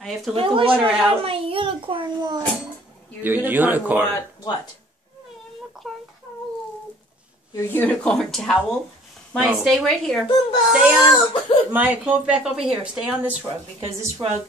I have to let I the wish water I had out. my unicorn one. Your unicorn. What? what? My unicorn towel. Your unicorn towel. Maya, Oh. stay right here. Boom, Stay on. Maya, come back over here. Stay on this rug because this rug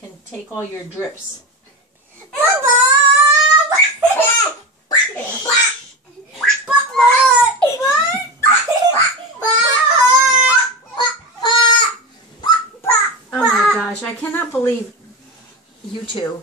can take all your drips. Gosh, I cannot believe you two.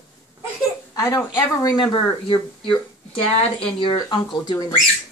I don't ever remember your your dad and your uncle doing this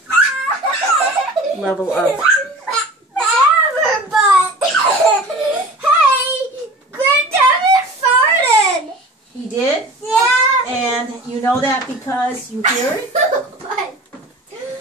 level of. Hey, Granddad farted. He did, Yeah. and you know that because you hear it.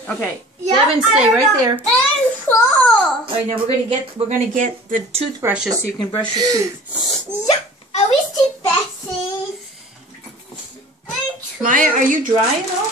Okay, Yeah, Devin, stay right know. there. It's cool. All right, now we're gonna get we're gonna get the toothbrushes so you can brush your teeth. Yep. Always too fast. Maya, are you dry at all?